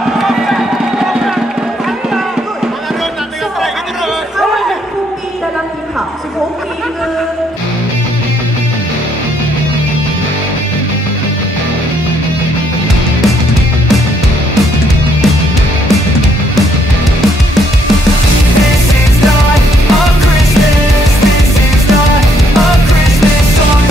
you.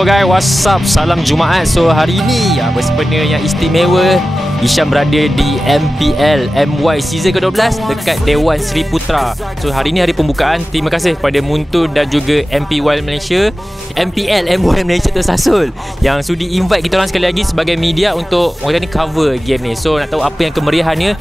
Guys, what's up? Salam Jumaat. So hari ini ya, bersempena yang istimewa Isyam berada di MPL MY season ke-12 dekat Dewan Sri Putra. So hari ini hari pembukaan. Terima kasih kepada Muntun dan juga MPY Malaysia, MPL MY Malaysia tersasul yang sudi invite kita orang sekali lagi sebagai media untuk orang ni cover game ni. So nak tahu apa yang kemeriahannya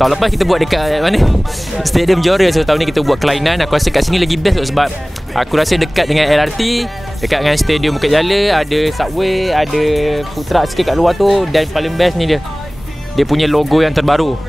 Tahun lepas kita buat dekat mana? Stadium Johor. So tahun ni kita buat kelainan. Aku rasa kat sini lagi best sebab aku rasa dekat dengan LRT, dekat dengan Stadium Bukit Jala, ada subway, ada food truck sikit kat luar tu dan paling best ni dia. Dia punya logo yang terbaru.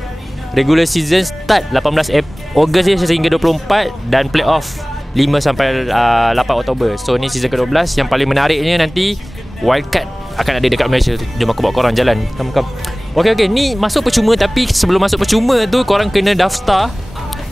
Regular season start 18 Ap- Ogos je sehingga 24 dan playoff 5 sampai uh, 8 Oktober. So ni season ke-12 yang paling menariknya nanti wildcard akan ada dekat Malaysia. Jom aku bawa korang jalan. Come come. Okey okey, ni masuk percuma tapi sebelum masuk percuma tu korang kena daftar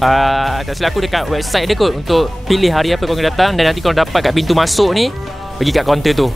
Uh, tak silap aku dekat website dia kot Untuk pilih hari apa korang datang Dan nanti korang dapat kat pintu masuk ni Pergi kat kaunter tu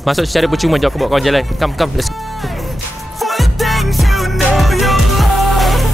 Masuk secara percuma Jom aku bawa korang jalan Come come let's go For the things you know you love.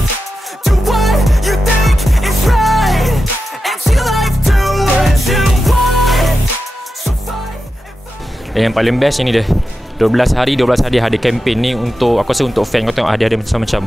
Do what you think is right. And see life do what you want. So fight and fight. Dan yang paling best ni dia 12 hari 12 hari ada campaign ni Untuk Aku rasa untuk fan Kau tengok hadiah dia macam-macam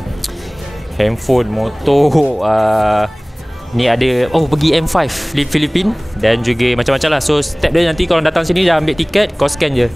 Handphone Motor uh, Ni ada Oh pergi M5 Di Filipin Dan juga macam-macam lah. So step dia nanti Kalau datang sini Dah ambil tiket Kau scan je.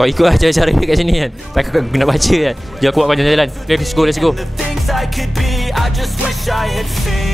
Kau ikut lah cara-cara dia kat sini kan. Tak kau kena baca kan. Jom aku buat kau jalan-jalan. Let's go let's go.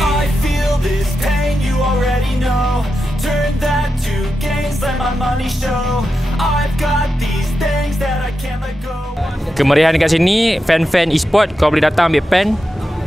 I feel this pain, you already know. Turn that to gains, let my money show. I've got these things that I can't let go. Kemeriahan dekat sini Fan-fan e-sport Kau boleh datang ambil pen.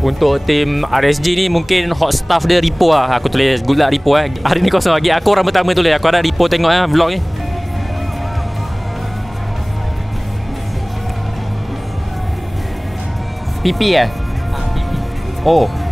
Untuk tim RSG ni mungkin hot stuff dia Ripo lah. Aku tulis good luck Ripo eh. Hari ni kosong lagi Aku orang pertama tulis. Aku ada Ripo tengok eh vlog ni. PP eh? Oh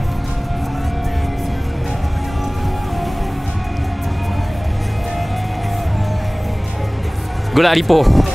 Good luck Ripo To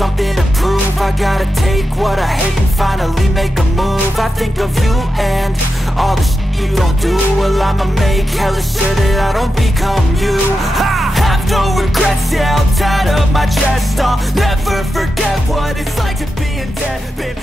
something to prove. I gotta take what I hate and finally make a move. I think of you and all the shit you don't do. Well I'ma make hella sure that I don't become you. I have no regrets, yeah, I'll tie up my chest. I'll never forget what it's like to be in debt Been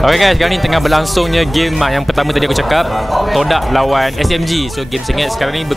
Okay guys, sekarang ni tengah berlangsungnya game ah, yang pertama tadi aku cakap Todak lawan SMG So game sengit sekarang ni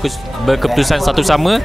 berkeputusan satu sama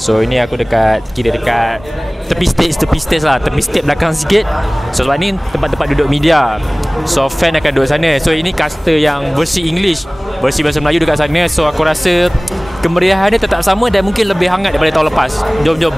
So ini aku dekat Kira dekat Tepi stage Tepi stage lah Tepi stage belakang sikit. So sebab ni tempat-tempat duduk media. So fan akan duduk sana. So ini caster yang versi English. Versi bahasa Melayu dekat sana. So aku rasa Kemeriahan dia tetap sama Dan mungkin lebih hangat daripada tahun lepas. Jom jom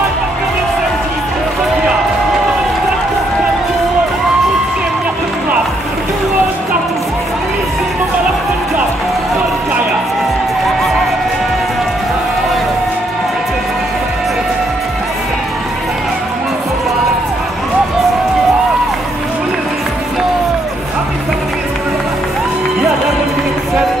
Bawa Dan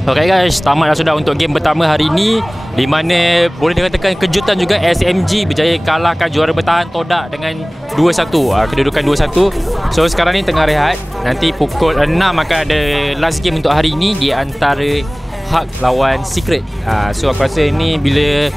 Okay guys, tamatlah sudah untuk game pertama hari ini di mana boleh dikatakan kejutan juga SMG berjaya kalahkan juara bertahan Todak dengan 2-1 uh, kedudukan 2-1 so sekarang ni tengah rehat. Nanti pukul 6 akan ada last game untuk hari ini di antara Hak lawan Secret. Uh, so aku rasa ni bila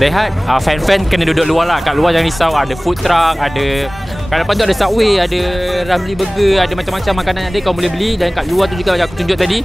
rehat uh, fan-fan kena duduk luar lah. Kat luar jangan risau. Ada food truck ada kat depan tu ada Subway ada Ramly Burger ada macam-macam makanan ada kau boleh beli. Dan kat luar tu juga macam aku tunjuk tadi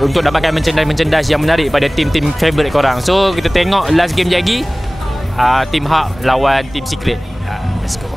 untuk dapatkan merchandise-merchandise yang menarik pada tim-tim favourite korang. So kita tengok last game lagi uh, Team Hub lawan Team Secret. Uh, let's go.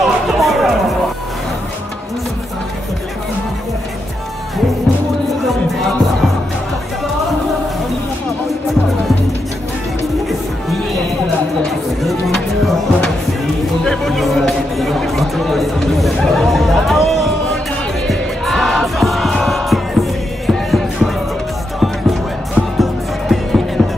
And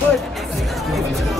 we'll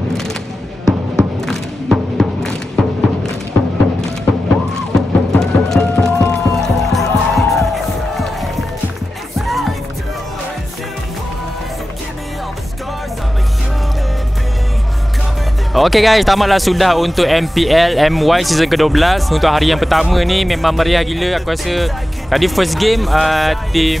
Okay guys, tamatlah sudah untuk MPL MY season ke-12. Untuk hari yang pertama ni memang meriah gila. Aku rasa tadi first game uh, Team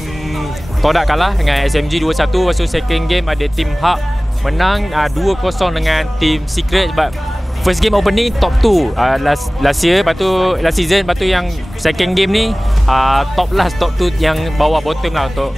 Todak kalah dengan SMG 2-1 Lepas tu second game ada Team Hub menang uh, 2-0 dengan Team Secret. Sebab first game opening top 2 uh, last, last year. Lepas tu last season Lepas tu yang second game ni uh, top last top 2 yang bawah bottom lah untuk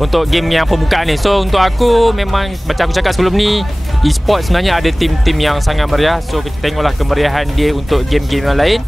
untuk game yang pembukaan ni. So untuk aku memang macam aku cakap sebelum ni e-sport sebenarnya ada tim-tim yang sangat meriah. So kita tengoklah kemeriahan dia untuk game-game yang lain.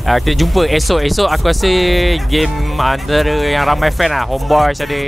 Uh, kita jumpa esok. Esok aku rasa game antara yang ramai fan lah. Homeboys ada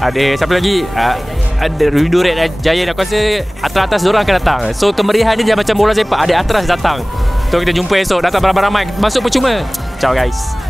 ada siapa lagi? Uh, ada Rido Red Giant aku rasa atas-atas diorang akan datang. So kemeriahan dia macam bola sepak ada atas datang. So kita jumpa esok datang beramai-ramai masuk percuma. Ciao guys.